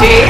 party.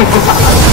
Ha ha ha!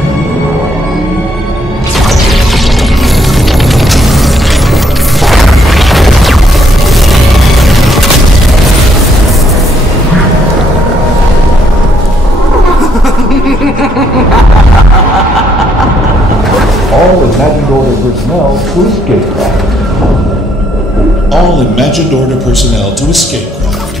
Personnel to escape craft. All imagined order personnel to escape craft.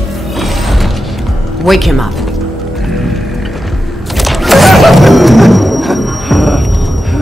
Wake him up.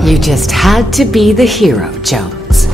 You just had to be the hero, Jones.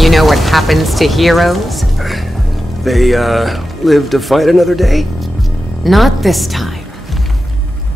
You know what happens to heroes? They, uh, live to fight another day? Not this time.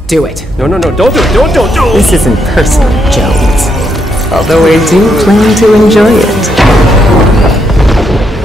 Do it. No, no, no, don't do it, don't, don't, don't! This isn't personal, Jones. Although I do plan to enjoy it.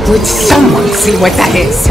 Would someone see what that is?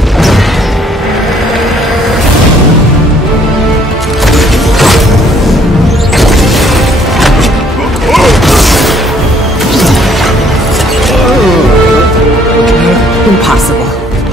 Impossible.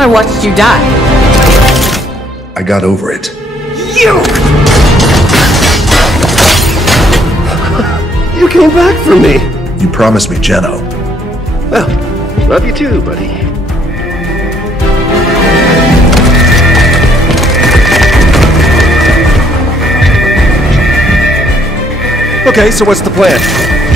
I watched you die. I got over it. You! Came back for me! You promised me Jeno. Well, love you too, buddy. Okay, so what's the plan?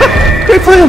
Ha, Great plan!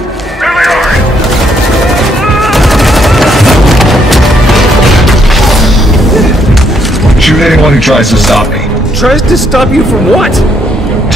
Shoot anyone who tries to stop me. Tries to stop you from what?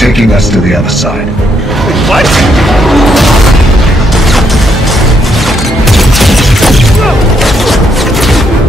Taking us to the other side. What?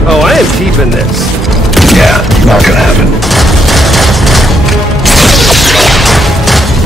Oh, I am keeping this. Yeah, not gonna happen.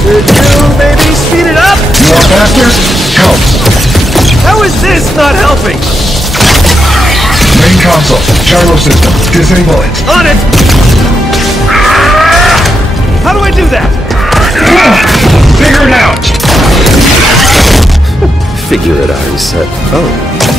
Did you maybe speed it up? You want faster? Come. How is this not helping? Main console. Gyro system. Disable it. On it! Ah! How do I do that? Figure it out! Figure it out, he said. Oh,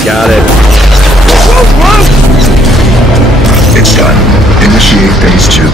got it. Whoa, whoa! It's done. Initiate phase two.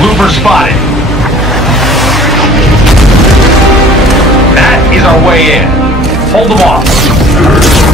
Looper spotted. That is our way in. Hold them off.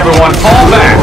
Everyone, fall back.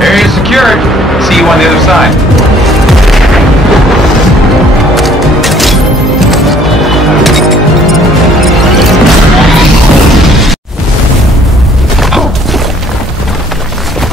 Area secured. See you on the other side.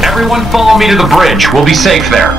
Everyone follow me to the bridge. We'll be safe there.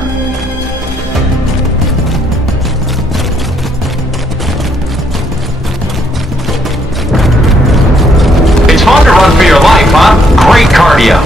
It's fun to run for your life, huh? Cardio.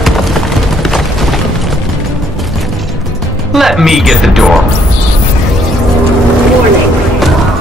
Let me get the door. Warning.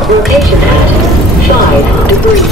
Location at 5 degrees.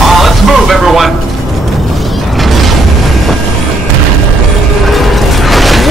Ah, let's move, everyone.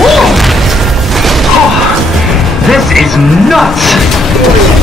Whoa! Oh, this is nuts. Warning.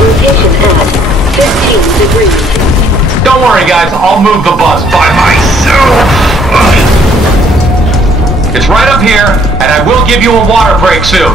Location at 15 degrees. Don't worry, guys. I'll move the bus by myself. It's right up here, and I will give you a water break soon.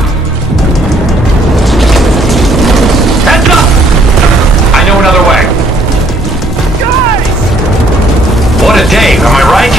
Heads up! I know another way. Guys! What a day, am I right?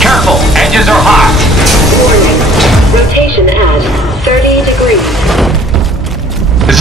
Careful, edges are hot.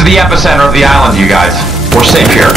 This is the epicenter of the island, you guys. We're safe here.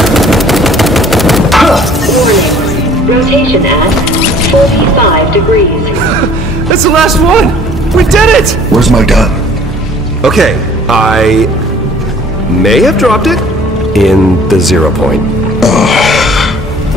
Warning. Rotation at 45 degrees. That's the last one! We did it! Where's my gun? Okay, I may have dropped it in the zero point.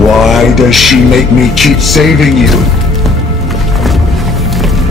Why does she make me keep saving you?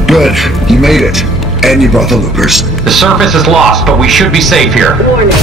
Good, you made it. And you brought the loopers. The surface is lost, but we should be safe here. Warning.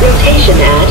Rotation at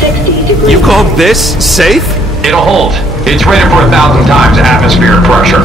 60 degrees. You call this safe? It'll hold. It's rated for a thousand times atmospheric pressure.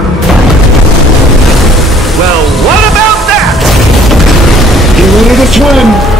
Well, what about that? You ready to swim?